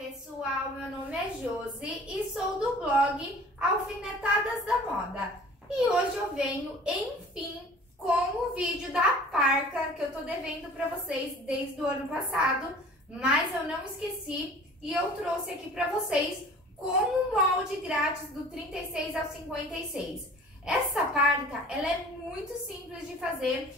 pessoal, meu nome é Josi e sou do blog Alfinetadas da Moda. E hoje eu venho, enfim, com o vídeo da parca que eu tô devendo pra vocês desde o ano passado, mas eu não esqueci e eu trouxe aqui pra vocês com um molde grátis do 36 ao 56. Essa parca, ela é muito simples de fazer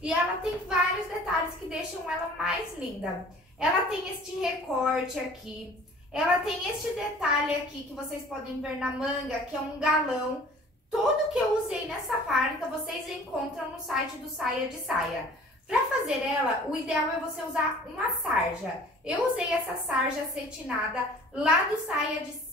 e ela tem vários detalhes que deixam ela mais linda. Ela tem este recorte aqui, ela tem este detalhe aqui que vocês podem ver na manga, que é um galão. Tudo que eu usei nessa parca, vocês encontram no site do Saia de Saia. Para fazer ela, o ideal é você usar uma sarja. Eu usei essa sarja cetinada lá do Saia de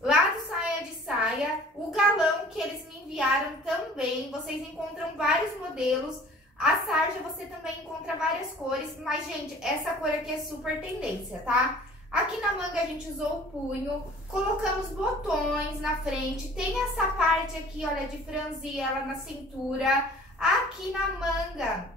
Lá do Saia de Saia, o galão que eles me enviaram também, vocês encontram vários modelos. A sarja você também encontra várias cores, mas, gente, essa cor aqui é super tendência, tá? Aqui na manga a gente usou o punho, colocamos botões na frente, tem essa parte aqui, olha, de franzir ela na cintura. Aqui na manga,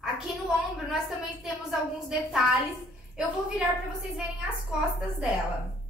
aqui no ombro, nós também temos alguns detalhes. Eu vou virar para vocês verem as costas dela.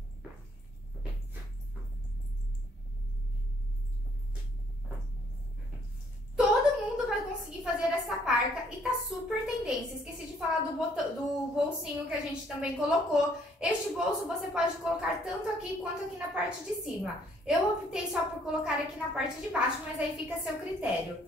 Conseguir fazer essa parca e tá super tendência. Esqueci de falar do, botão, do bolsinho que a gente também colocou. Este bolso você pode colocar tanto aqui quanto aqui na parte de cima. Eu optei só por colocar aqui na parte de baixo, mas aí fica a seu critério.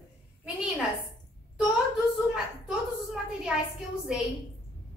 Meninas, todos, uma, todos os materiais que eu usei,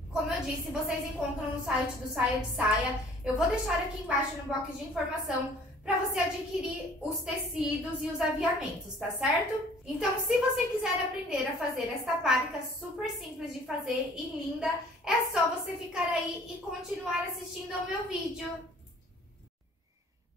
como eu disse, vocês encontram no site do Saia de Saia. Eu vou deixar aqui embaixo no box de informação para você adquirir os tecidos e os aviamentos, tá certo? Então, se você quiser aprender a fazer esta párica super simples de fazer e linda, é só você ficar aí e continuar assistindo ao meu vídeo.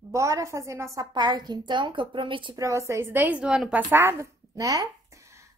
Bora fazer nossa parca, então, que eu prometi para vocês desde o ano passado, né?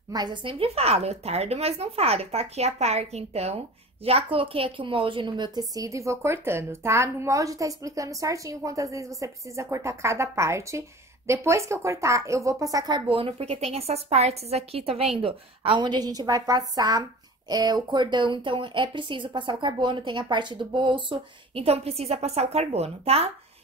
Mas eu sempre falo, eu tardo, mas não falho. Tá aqui a parca, então. Já coloquei aqui o molde no meu tecido e vou cortando, tá? No molde tá explicando certinho quantas vezes você precisa cortar cada parte. Depois que eu cortar, eu vou passar carbono, porque tem essas partes aqui, tá vendo? Aonde a gente vai passar é, o cordão, então é preciso passar o carbono, tem a parte do bolso, então precisa passar o carbono, tá?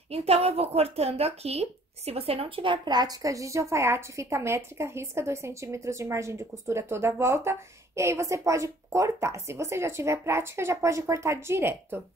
Então, eu vou cortando aqui se você não tiver prática, giz de alfaiate, fita métrica, risca 2 centímetros de margem de costura toda a volta, e aí você pode cortar. Se você já tiver prática, já pode cortar direto.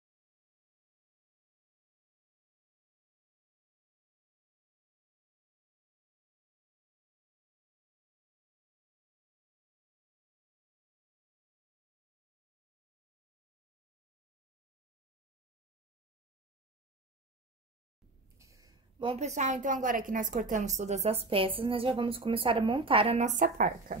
Bom, pessoal, então agora que nós cortamos todas as peças, nós já vamos começar a montar a nossa parca.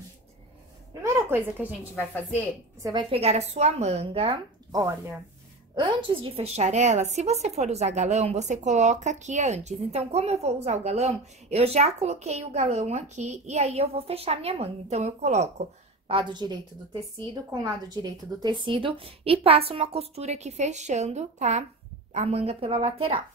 Primeira coisa que a gente vai fazer, você vai pegar a sua manga, olha, antes de fechar ela, se você for usar galão, você coloca aqui antes. Então, como eu vou usar o galão, eu já coloquei o galão aqui e aí eu vou fechar minha manga. Então, eu coloco lado direito do tecido com lado direito do tecido e passo uma costura aqui fechando, tá? A manga pela lateral.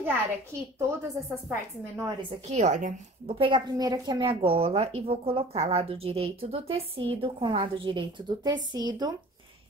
Pegar aqui todas essas partes menores aqui, olha. Vou pegar primeiro aqui a minha gola e vou colocar lado direito do tecido com lado direito do tecido.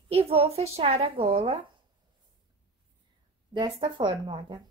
E vou fechar a gola desta forma, olha.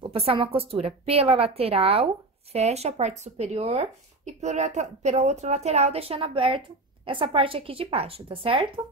Vou passar uma costura pela lateral, fecha a parte superior e pela outra lateral, deixando aberto essa parte aqui de baixo, tá certo?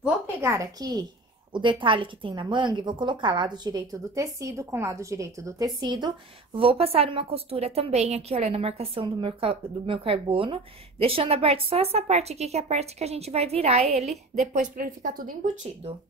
Vou pegar aqui o detalhe que tem na manga e vou colocar lado direito do tecido com lado direito do tecido. Vou passar uma costura também aqui, olha, na marcação do meu, do meu carbono, deixando aberto só essa parte aqui, que é a parte que a gente vai virar ele depois pra ele ficar tudo embutido.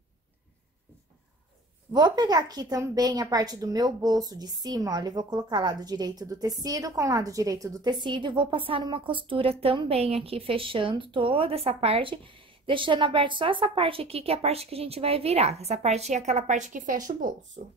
Vou pegar aqui também a parte do meu bolso de cima, olha, vou colocar lado direito do tecido com lado direito do tecido e vou passar uma costura também aqui, fechando toda essa parte deixando aberto só essa parte aqui, que é a parte que a gente vai virar. Essa parte é aquela parte que fecha o bolso.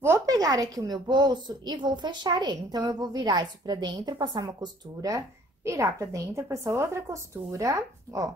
Vou pegar aqui o meu bolso e vou fechar ele. Então, eu vou virar isso pra dentro, passar uma costura, virar pra dentro, passar outra costura, ó.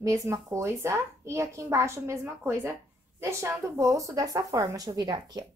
Mesma coisa, e aqui embaixo, mesma coisa, deixando o bolso dessa forma. Deixa eu virar aqui, ó.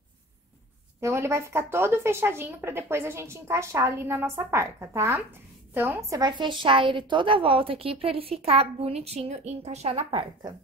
Então, ele vai ficar todo fechadinho pra depois a gente encaixar ali na nossa parca, tá? Tá? Então, você vai fechar ele toda a volta aqui pra ele ficar bonitinho e encaixar na parca.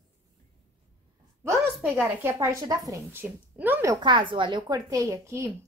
Vamos pegar aqui a parte da frente. No meu caso, olha, eu cortei aqui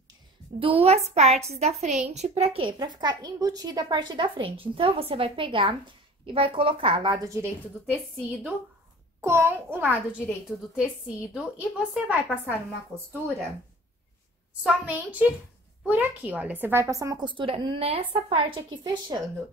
duas partes da frente, pra quê? Pra ficar embutida a parte da frente. Então, você vai pegar e vai colocar lado direito do tecido com o lado direito do tecido e você vai passar uma costura somente por aqui, olha. Você vai passar uma costura nessa parte aqui, fechando.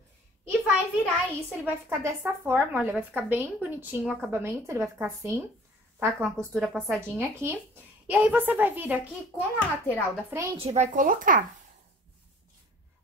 E vai virar isso, ele vai ficar dessa forma, olha, vai ficar bem bonitinho o acabamento, ele vai ficar assim, tá? Com a costura passadinha aqui. E aí, você vai vir aqui com a lateral da frente e vai colocar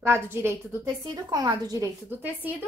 lado direito do tecido com lado direito do tecido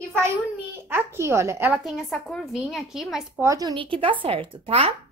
e vai unir aqui, olha. Ela tem essa curvinha aqui, mas pode unir que dá certo, tá?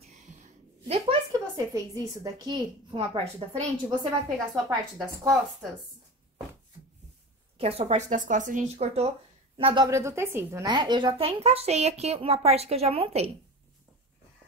Depois que você fez isso daqui, com a parte da frente, você vai pegar a sua parte das costas, que a sua parte das costas a gente cortou na dobra do tecido, né? Eu já até encaixei aqui uma parte que eu já montei.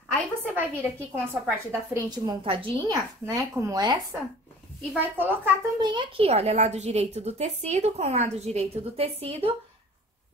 Aí, você vai vir aqui com a sua parte da frente montadinha, né, como essa, e vai colocar também aqui, olha, lado direito do tecido com lado direito do tecido,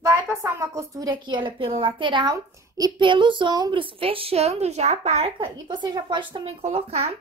vai passar uma costura aqui, olha, pela lateral e pelos ombros, fechando já a parca. E você já pode também colocar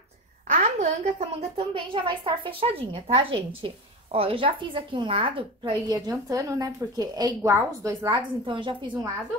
a manga, que a manga também já vai estar fechadinha, tá, gente? Ó, eu já fiz aqui um lado pra ir adiantando, né? Porque é igual os dois lados, então eu já fiz um lado.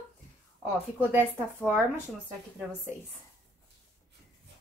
Ó, ficou desta forma, deixa eu mostrar aqui pra vocês.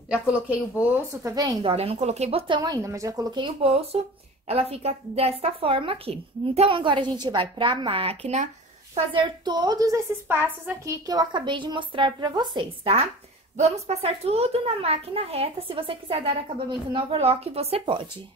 Já coloquei o bolso, tá vendo? Olha, eu não coloquei botão ainda, mas já coloquei o bolso. Ela fica desta forma aqui. Então, agora a gente vai pra máquina fazer todos esses passos aqui que eu acabei de mostrar pra vocês, tá? Vamos passar tudo na máquina reta, se você quiser dar acabamento no overlock, você pode.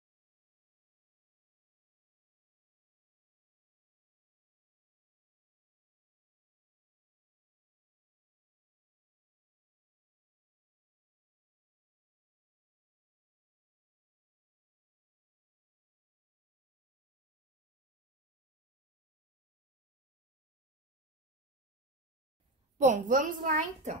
Bom, vamos lá então,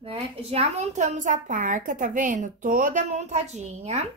né? Já montamos a parca, tá vendo? Toda montadinha.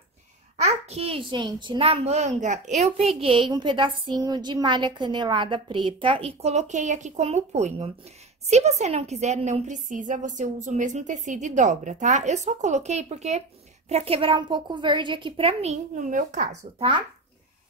Aqui, gente, na manga, eu peguei um pedacinho de malha canelada preta e coloquei aqui como punho. Se você não quiser, não precisa, você usa o mesmo tecido e dobra, tá? Eu só coloquei porque pra quebrar um pouco o verde aqui pra mim, no meu caso, tá?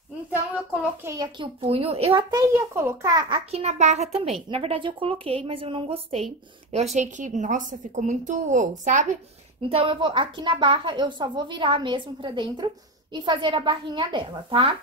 Então, eu coloquei aqui o punho. Eu até ia colocar aqui na barra também. Na verdade, eu coloquei, mas eu não gostei. Eu achei que, nossa, ficou muito sabe? Então, eu vou, aqui na barra, eu só vou virar mesmo pra dentro e fazer a barrinha dela, tá?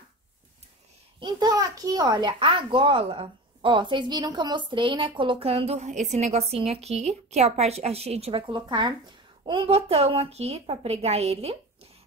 Então, aqui, olha, a gola, ó, vocês viram que eu mostrei, né, colocando esse negocinho aqui, que é a parte, a gente vai colocar um botão aqui pra pregar ele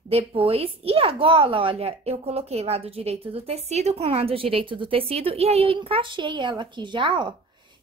depois. E a gola, olha, eu coloquei lado direito do tecido com lado direito do tecido, e aí eu encaixei ela aqui já, ó.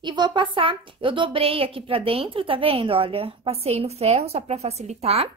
E vou passar, eu dobrei aqui pra dentro, tá vendo? Olha, passei no ferro só pra facilitar.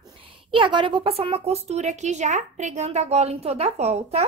E agora eu vou passar uma costura aqui já, pregando a gola em toda a volta.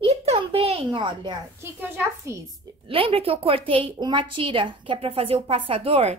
E também, olha, o que que eu já fiz? Lembra que eu cortei uma tira que é pra fazer o passador?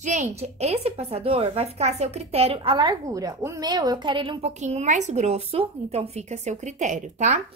Gente, esse passador vai ficar a seu critério a largura. O meu, eu quero ele um pouquinho mais grosso, então fica a seu critério, tá?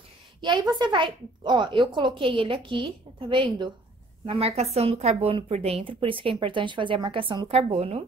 E aí, você vai... Ó, eu coloquei ele aqui, tá vendo? Na marcação do carbono por dentro, por isso que é importante fazer a marcação do carbono.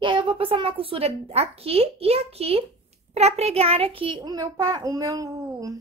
E aí, eu vou passar uma costura aqui e aqui pra pregar aqui o meu... O meu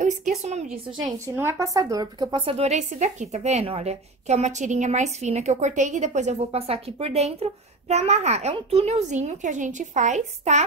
eu esqueço o nome disso, gente. Não é passador, porque o passador é esse daqui, tá vendo? Olha, que é uma tirinha mais fina que eu cortei e depois eu vou passar aqui por dentro pra amarrar. É um túnelzinho que a gente faz, tá?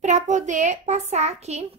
Pra poder passar aqui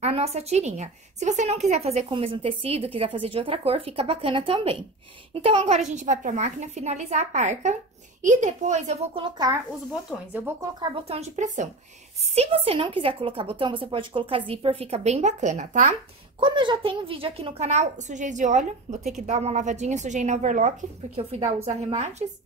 a nossa tirinha. Se você não quiser fazer com o mesmo tecido, quiser fazer de outra cor, fica bacana também. Então, agora a gente vai pra máquina finalizar a parca e depois eu vou colocar os botões. Eu vou colocar botão de pressão. Se você não quiser colocar botão, você pode colocar zíper, fica bem bacana, tá? Como eu já tenho vídeo aqui no canal, sujei de óleo, vou ter que dar uma lavadinha, sujei na overlock, porque eu fui dar os arremates.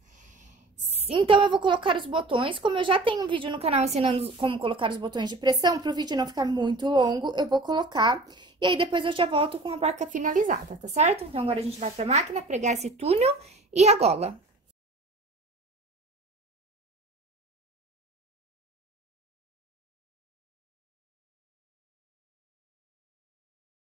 Então, eu vou colocar os botões, como eu já tenho um vídeo no canal ensinando como colocar os botões de pressão, para o vídeo não ficar muito longo, eu vou colocar. E aí, depois eu já volto com a barca finalizada, tá certo? Então, agora a gente vai pra máquina, pregar esse túnel e a gola.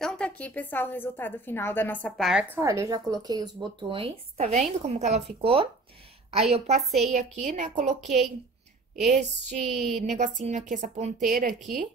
Então, tá aqui, pessoal, o resultado final da nossa parca. Olha, eu já coloquei os botões, tá vendo como que ela ficou? Aí eu passei aqui, né, coloquei este negocinho aqui, essa ponteira aqui.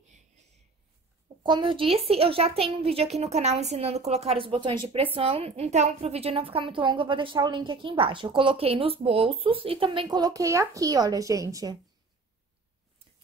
Como eu disse, eu já tenho um vídeo aqui no canal ensinando a colocar os botões de pressão, então, pro vídeo não ficar muito longo, eu vou deixar o link aqui embaixo. Eu coloquei nos bolsos e também coloquei aqui, olha, gente.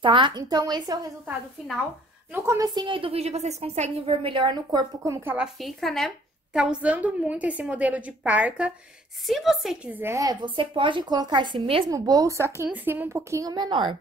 Tá? Então, esse é o resultado final. No comecinho aí do vídeo, vocês conseguem ver melhor no corpo como que ela fica, né? tá usando muito esse modelo de parca. Se você quiser, você pode colocar esse mesmo bolso aqui em cima um pouquinho menor.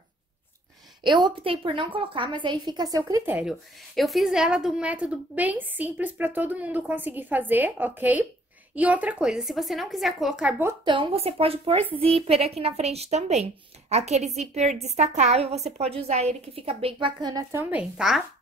Eu optei por não colocar, mas aí fica a seu critério. Eu fiz ela do método bem simples para todo mundo conseguir fazer, ok? E outra coisa, se você não quiser colocar botão, você pode pôr zíper aqui na frente também. Aquele zíper destacável, você pode usar ele que fica bem bacana também, tá?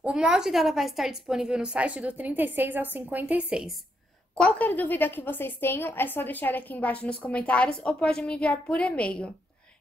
O molde dela vai estar disponível no site do 36 ao 56. Qualquer dúvida que vocês tenham, é só deixar aqui embaixo nos comentários ou pode me enviar por e-mail.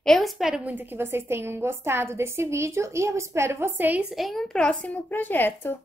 Eu espero muito que vocês tenham gostado desse vídeo e eu espero vocês em um próximo projeto.